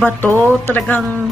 ba to? Talagang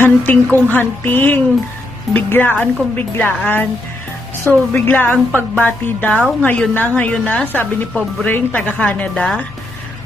hunting kong hunting. Biglaan kong biglaan. So, biglaang pagbati daw. Ngayon na, ngayon na, sabi ni Pobreng, taga Canada.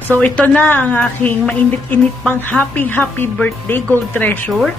So, ito na ang aking mainit-init pang happy, happy birthday, Gold Treasure.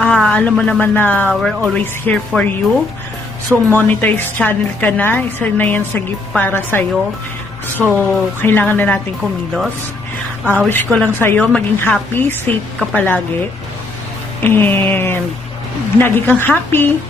Uh, alam mo naman na we're always here for you. So, monetize channel ka na. Isa na yan sa gift para sa'yo. So, kailangan na natin kumilos. Uh, wish ko lang sa'yo maging happy, safe ka palagi. And, nagi kang happy.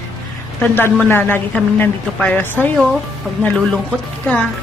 Tandaan mo na, lagi kaming nandito para sa'yo. Pag nalulungkot ka.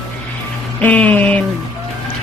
And,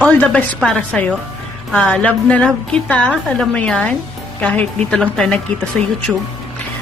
all the best para sa'yo. Uh, love na love kita. Alam mo yan. Kahit dito lang tayo nagkita sa YouTube.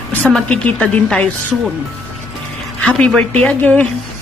Basta magkikita din tayo soon. Happy birthday again!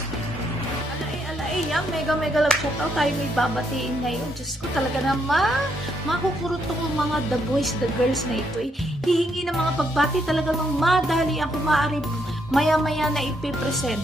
Love shoutout tayo may babatiin ngayon. Diyos ko talaga naman, makukurot tong mga the boys, the girls na ito eh. Hihingi ng mga pagbati talaga ng madali ang kumaari maya-maya na ipipresent.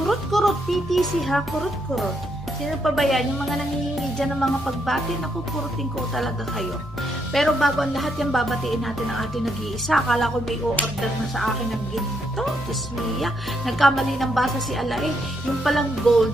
Kurot-kurot, PTC ha, kurot-kurot. Sino pa ba yan? Yung mga nangihingi dyan ng mga pagbati, nakukurutin ko talaga kayo. Pero bago ang lahat yan, babatiin natin ang ating nag-iisa. Akala ko may o-order na sa akin ng ginto. Diyos Mia. Nagkamali ng basa si Alae. Yung palang gold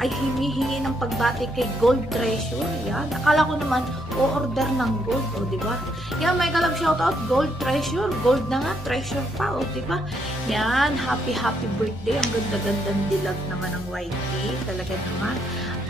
ay hinihingi ng pagbati kay Gold Treasure. Yan. Akala ko naman, o-order ng gold. O, di ba? Yan, may kalab shoutout. Gold Treasure. Gold na nga. Treasure pa. O, di ba? Yan. Happy, happy birthday. Ang ganda-gandang dilag naman ng YT. Talaga naman.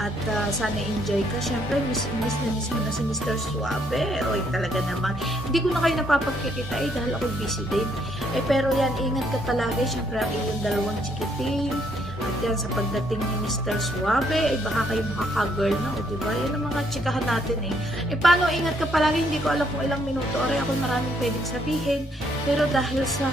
At uh, sana enjoy ka. Siyempre, miss, miss na miss mo na si Mr. Suave. Oy, talaga naman. Hindi ko na kayo napapagkikita eh dahil ako busy din. Eh, pero yan, ingat ka palagi. Siyempre, ang iyong dalawang chikiting. At yan, sa pagdating ni Mr. Suave, ay baka kayo makaka-girl na. O, diba? Yan ang mga chikahan natin eh. Eh, paano ingat ka palagi? Hindi ko alam kung ilang minuto. Oray, ako maraming pwedeng sabihin. Pero dahil sa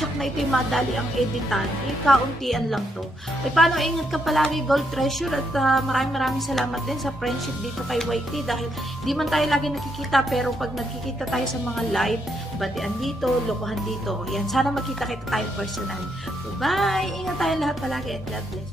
tsak na ito'y madali ang editan, eh, kauntian lang to. Ay, paano ingat ka palagi, Gold Treasure, at uh, maraming maraming salamat din sa friendship dito kay YT dahil di man tayo lagi nakikita, pero pag nakikita tayo sa mga live, batian dito, lokohan dito, yan, sana makita kita tayo personal. So, bye! Ingat tayo lahat palagi at God bless.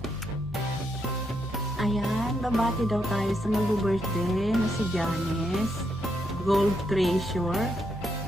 Ayan, babati daw tayo sa mag-birthday na si Janice. Gold Treasure.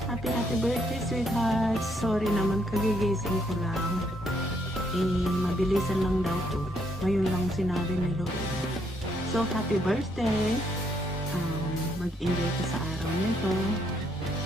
Happy, happy birthday, sweetheart. Sorry naman, kagigising ko lang. Eh, mabilisan lang daw to. Ngayon lang sinabi ni Lord. So, happy birthday. Um, Mag-enjoy ka sa araw nito.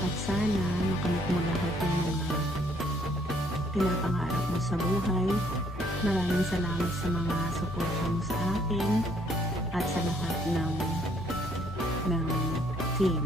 At sana, makamit mo lahat ng mga pinapangarap mo sa buhay. Maraming salamat sa mga suporta mo sa akin at sa lahat ng ng team.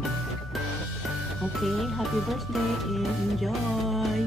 Okay, happy birthday and enjoy!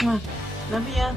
Mwah! Love ya!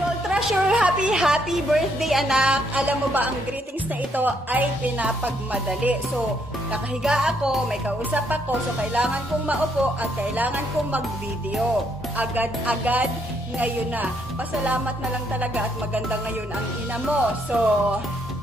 Gold Treasure, happy, happy birthday anak! Alam mo ba, ang greetings na ito ay pinapagmadali. So, nakahiga ako, may kausap ako, so kailangan kong maupo at kailangan kong mag-video. Agad-agad ngayon na. Pasalamat na lang talaga at maganda ngayon ang ina mo. So,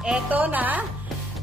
eto na.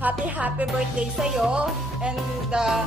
Happy, happy birthday sa'yo. And, uh,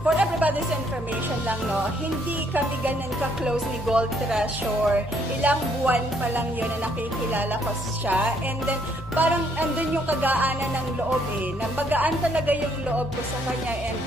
for everybody's information lang, no, hindi kami ganun ka-close ni Gold Treasure. Ilang buwan pa lang yun na nakikilala ko siya. And then, parang andun yung kagaanan ng loob eh. Nabagaan talaga yung loob ko sa kanya. And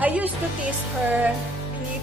I used to tease her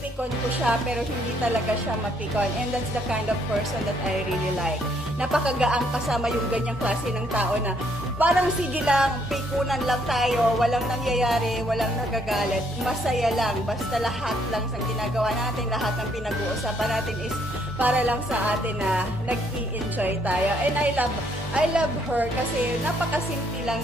pinipikon ko siya pero hindi talaga siya mapikon. And that's the kind of person that I really like. Napakagaang kasama yung ganyang klase ng tao na parang sige lang, pikunan lang tayo, walang nangyayari, walang nagagalit, masaya lang, basta lahat lang sa ginagawa natin, lahat ng pinag-uusapan natin is para lang sa atin na nag-i-enjoy tayo. And I love, I love her kasi napakasimple lang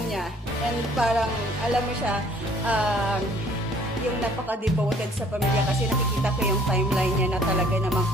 niya. And parang, alam mo siya, um, yung napaka-devoted sa pamilya kasi nakikita ko yung timeline niya na talaga namang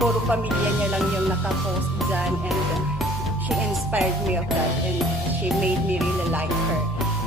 puro pamilya niya lang yung nakapost dyan and uh, she inspired me of that and she made me really like her.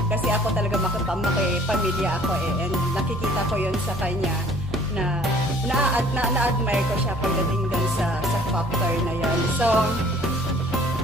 Kasi ako talaga makipamilya ako eh and nakikita ko yun sa kanya na na, na, na-admire ko siya pagdating dun sa, sa factor na yan. So,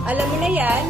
alam mo na yan,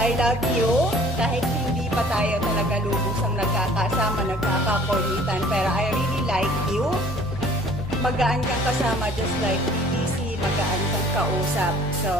I love you kahit pa tayo talaga lubusang nagkakasama, nagkakakulitan. Pero I really like you. Magaan kang kasama just like BBC, magaan kang kausap. So,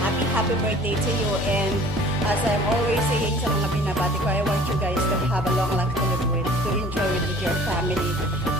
happy, happy birthday to you. And as I'm always saying sa mga binabati ko, I want you guys to have a long life to live with, to enjoy with, your family.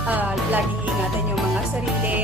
Uh, laging ingatan yung mga sarili,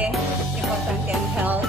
importante ang health,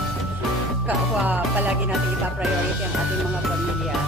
Ka- palagi natin ipa-priority ang ating mga pamilya.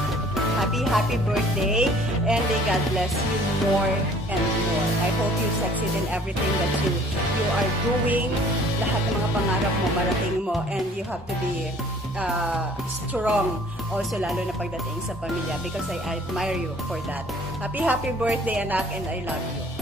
Happy, happy birthday and may God bless you more and more. I hope you succeed in everything that you you are doing. Lahat ng mga pangarap mo, marating mo and you have to be uh, strong also lalo na pagdating sa pamilya because I admire you for that. Happy, happy birthday anak and I love you.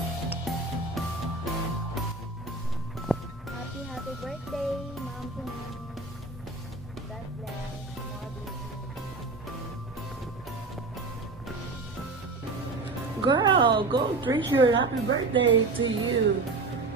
Blessings. go drink your happy birthday to you.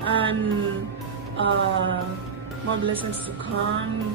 And uh, more blessings to come,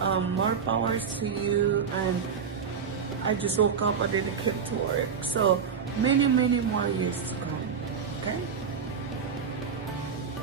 um, more powers to you. And I just woke up, I didn't get to work. So many, many more years to come. Okay?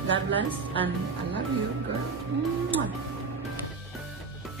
God bless, and I love you, girl.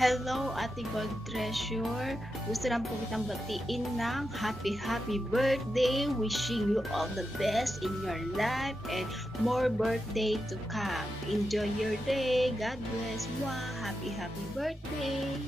Hello, Ate Gold Treasure. Gusto lang po kitang batiin ng happy, happy birthday. Wishing you all the best in your life and more birthday to come. Enjoy your day. God bless. Mwah. Happy, happy birthday.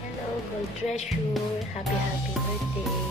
Hello, Gold Treasure. Happy, happy birthday.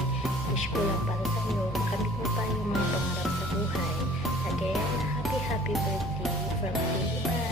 Wish ko lang para sa iyo. Makamit mo pa yung mga pangarap sa buhay. Again, happy, happy birthday from Philippines.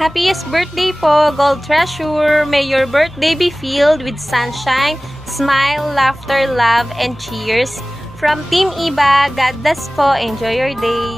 Happiest birthday po, Gold Treasure! May your birthday be filled with sunshine, smile, laughter, love, and cheers. From Team Iba, God bless po. Enjoy your day.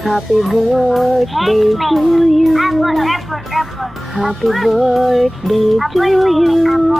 Happy birthday to you. Happy birthday to you.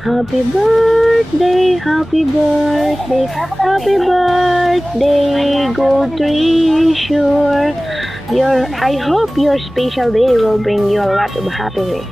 Happy birthday, happy birthday, happy birthday, Gold Treasure. Your, I hope your special day will bring you a lot of happiness,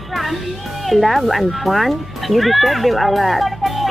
love, and fun. You deserve them a lot.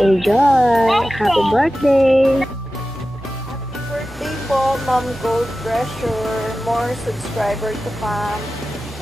Enjoy. Happy birthday. Happy birthday po, Ma'am Gold Treasure. More subscriber to come.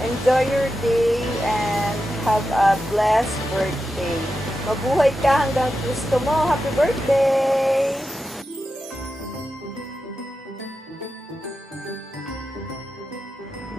Enjoy your day and have a blessed birthday. Mabuhay ka hanggang gusto mo. Happy birthday!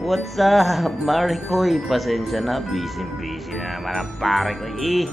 What's up, Marikoy? Pasensya na, busy-busy na naman ang pare ko. Eh,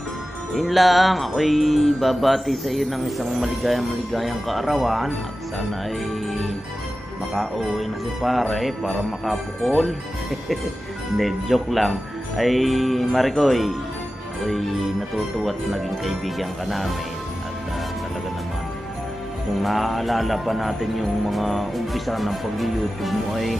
yun lang, ako'y babati sa iyo ng isang maligayang-maligayang kaarawan at sana ay makauwi na si pare para makapukol. Hindi, joke lang. Ay, Marikoy, ako'y natutuwa at naging kaibigan ka namin at ah, talaga naman kung naaalala pa natin yung mga umpisa ng pag-YouTube mo ay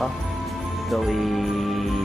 ah, ito ay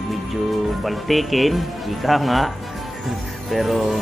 medyo baltikin, ika nga. Pero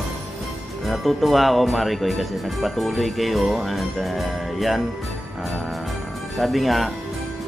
natutuwa ako Marikoy kasi nagpatuloy kayo and ah, yan ah, sabi nga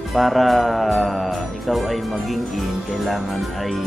para ikaw ay maging in kailangan ay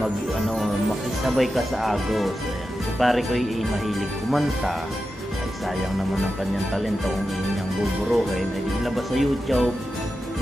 mag ano makisabay ka sa agos Ayan. si pare ko ay mahilig kumanta ay sayang naman ang kanyang talento kung inyang buburuhin ay ilabas sa YouTube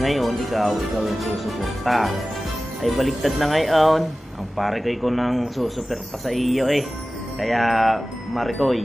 ngayon ikaw ikaw yung susuporta. Ay baliktad na ngayon. Ang pare ko ko nang susuporta sa iyo eh. Kaya Marikoy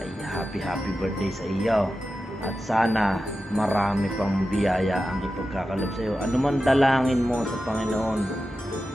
ay happy happy birthday sa iyo. At sana marami pang biyaya ang ipagkakalob sa iyo. Ano man dalangin mo sa Panginoon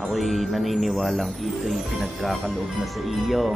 ako'y naniniwalang ito'y pinagkakaloob na sa iyo.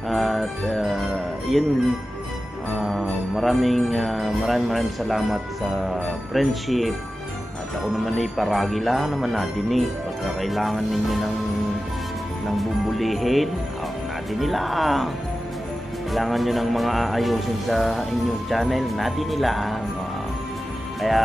At ah, yun ah, maraming ah, maraming maraming salamat sa friendship at ako naman ay paragi lang naman natin eh pagkakailangan ninyo ng ng bubulihin ako natin nila. Kailangan nyo ng mga aayusin sa inyong channel natin nila. Kaya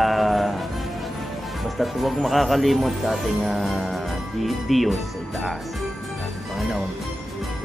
basta huwag makakalimot sa ating ah, di- Diyos sa itaas ating Panginoon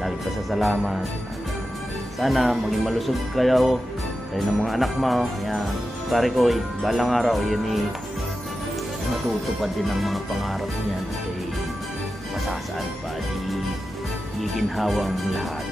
lagi pa sa salamat. Sana maging malusog kayo kayo ng mga anak mo. Yan pare ko balang araw yun eh matutupad din ang mga pangarap niyan at ay masasaan pa di giginhawang lahat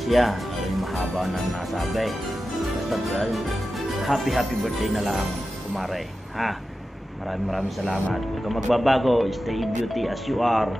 siya ay mahaba na nasabi basta uh, happy happy birthday na lang kumare ha maraming maraming salamat kang magbabago stay beauty as you are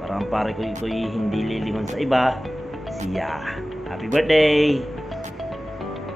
para ang pare ko ko hindi lilingon sa iba. Siya. Happy birthday!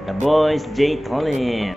The boys, J. Tolin.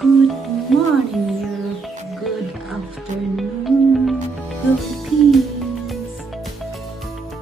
Good morning, you. Good afternoon, Philippines.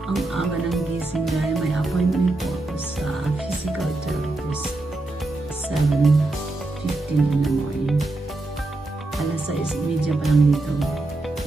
Ang aga ng gising dahil may appointment po ako sa physical therapist. 7.15 in the morning. Alas 6.30 pa lang dito.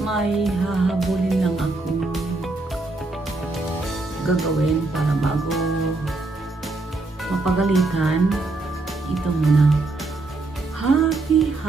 May hahabulin lang akong gagawin para bago mapagalitan. Ito muna.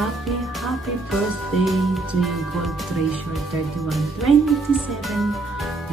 Happy, happy, birthday to you, Gold Treasure 3127.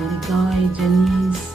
Marigay, Janice.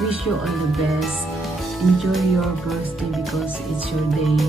Wish you all the best. Enjoy your birthday because it's your day.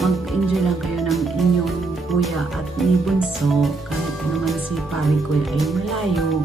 Mag-enjoy lang kayo ng inyong kuya at ni Bunso kahit naman si pari ko ay malayo.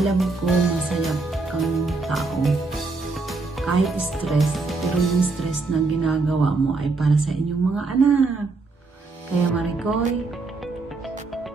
Alam ko masaya kang tao kahit stress, pero yung stress na ginagawa mo ay para sa inyong mga anak. Kaya Maricoy,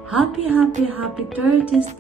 happy, happy, happy 30th,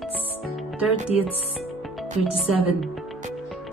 30th, 37,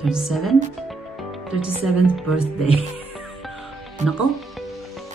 37? 37th birthday. Nako,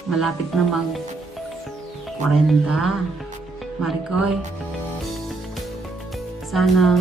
malapit na mag 40. Maricoy, sana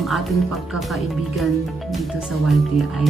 ang ating pagkakaibigan dito sa YT ay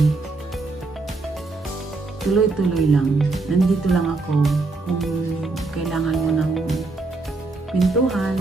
tuloy-tuloy lang. Nandito lang ako kung kailangan mo ng pintuhan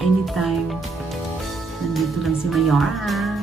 anytime. Nandito lang si Mayora.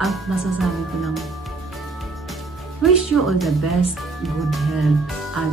At masasabi ko lang, wish you all the best, good health, at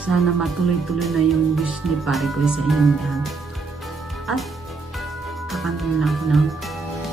sana matuloy-tuloy na yung wish ni pare ko sa inyong lahat. Kakanta na ako ng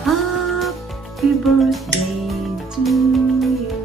Happy birthday to you.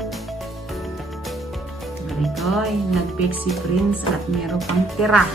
Marikoy, nag-bake si Prince at meron pang tira.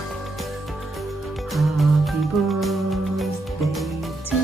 Happy birthday to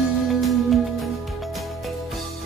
you.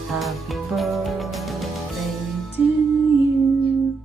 Happy birthday to you.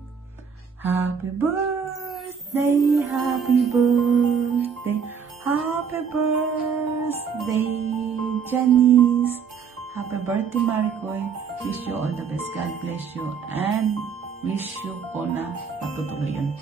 Happy birthday, happy birthday, happy birthday, Janice. Happy birthday, Maricoy. Wish you all the best. God bless you. And wish you ko na patutuloy yun.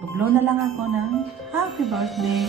Buglo na lang ako ng happy birthday.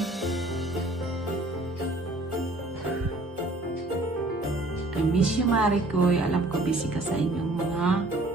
I miss you, Maricoy. Alam ko busy ka sa inyong mga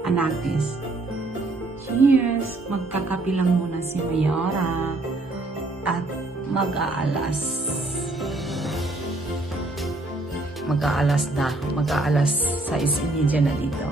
anakis. Cheers! Magkakapi lang muna si Mayora. At mag-aalas. Mag-aalas na. Mag-aalas sa isinidya na dito.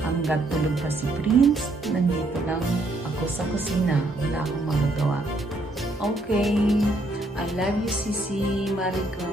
Hanggat tulog pa si Prince, nandito lang ako sa kusina. Wala akong magagawa. Okay. I love you, Sisi Mariko.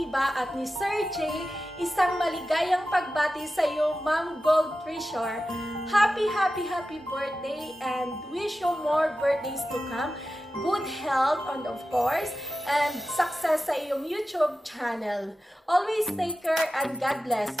Iba at ni Sir J, isang maligayang pagbati sa iyo, Ma'am Gold Treasure. Happy, happy, happy birthday and wish you more birthdays to come. Good health and of course, and success sa iyong YouTube channel. Always take care and God bless.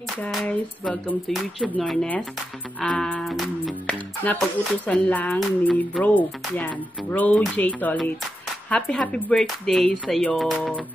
Hey guys, welcome to YouTube Nornes. Um, napag-utusan lang ni Bro. Yan, Bro J. Tolit. Happy, happy birthday sa'yo.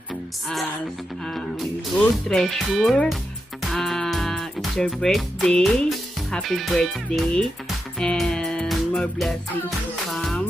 As um, Gold Treasure. Uh, it's your birthday. Happy birthday. And more blessings to come.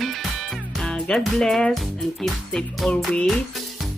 Uh, God bless and keep safe always.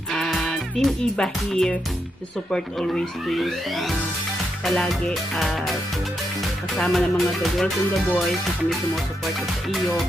Uh, Team Iba here to support always to you. Uh, palagi at kasama ng mga the girls and the boys na kami sumusuporta sa iyo.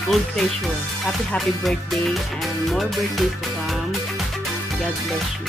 Um, Gold Treasure, happy happy birthday and more birthdays to come. God bless you.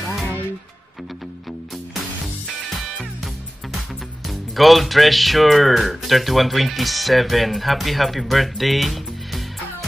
Bye! Gold Treasure 3127 Happy happy birthday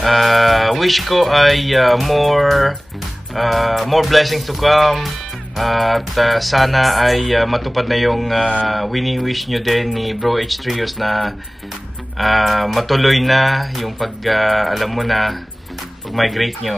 uh, Wish ko ay uh, more uh, More blessings to come At uh, sana ay uh, matupad na yung uh, winning wish nyo din ni Bro H. Trios na uh, matuloy na yung pag uh, alam mo na pag-migrate nyo.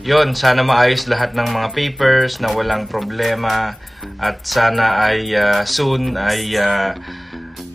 Yon sana maayos lahat ng mga papers na walang problema. At sana ay ah, soon ay ah,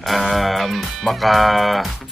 um, maka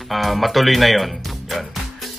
ah, matuloy na yon yon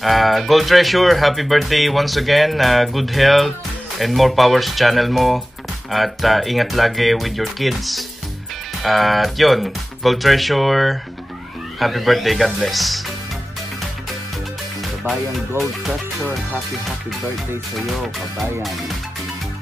Ah, Gold Treasure happy birthday once again. Ah, good health and more power sa channel mo at ah, ingat lagi with your kids at yon Gold Treasure happy birthday God bless Kabayan Gold Treasure, happy happy birthday sa iyo, kabayan.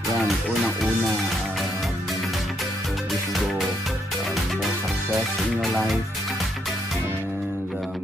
Yan, unang-una, um, wish ko um, more success in your life and um,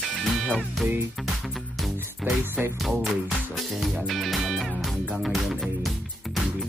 be healthy, stay safe always, okay? Alam mo naman na hanggang ngayon ay hindi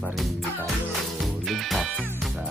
pa rin tayo ligtas sa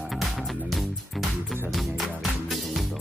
ano, dito sa nangyayari sa mundong ito.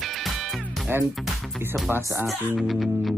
And isa pa sa aking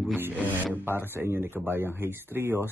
wish eh, para sa inyo ni Kabayang Hayes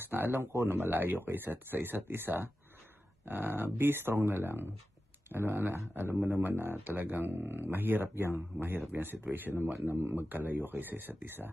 na alam ko na malayo kayo sa, sa isa't isa, ah, be strong na lang. Ano, ano, alam mo naman na talagang mahirap yang mahirap yung situation na, na magkalayo kayo sa isa't isa.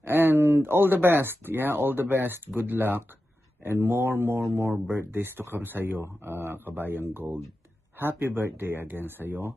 And all the best, yeah, all the best, good luck, and more, more, more birthdays to come sa'yo, uh, Kabayang Gold. Happy birthday again sa'yo.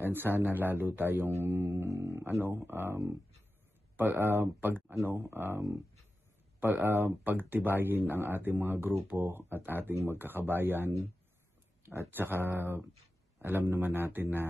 And sana lalo tayong, ano, um, pag, ah, pag, ano, um, pag, ah, pagtibayin ang ating mga grupo at ating magkakabayan. At saka, alam naman natin na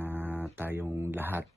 tayong lahat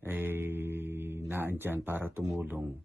ay naandyan para tumulong.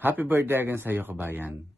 Happy birthday again sa iyo, kabayan.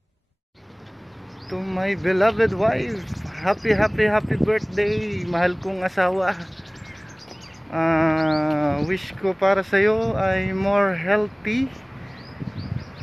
To my beloved wife, happy, happy, happy birthday, mahal kong asawa. Ah, wish ko para sa iyo ay more healthy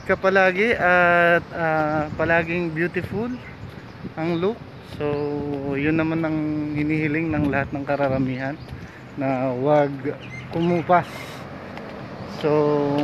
ka palagi at ah, palaging beautiful ang look. So, yun naman ang hinihiling ng lahat ng kararamihan na wag kumupas. So,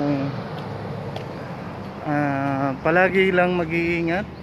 ah, palagi lang mag-iingat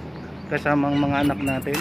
kasama ang mga anak natin.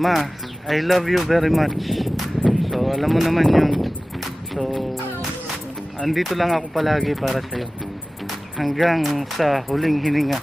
Ma, I love you very much. So, alam mo naman yun. So, andito lang ako palagi para sa'yo. Hanggang sa huling hininga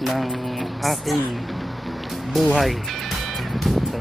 ng aking buhay. So,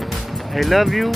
I love you.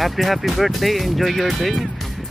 Happy, happy birthday. Enjoy your day.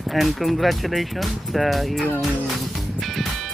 And congratulations sa iyong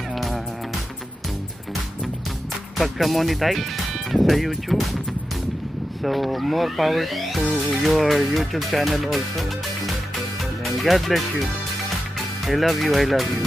ah, pagka-monetize sa YouTube. So, more power to your YouTube channel also. And God bless you. I love you, I love you.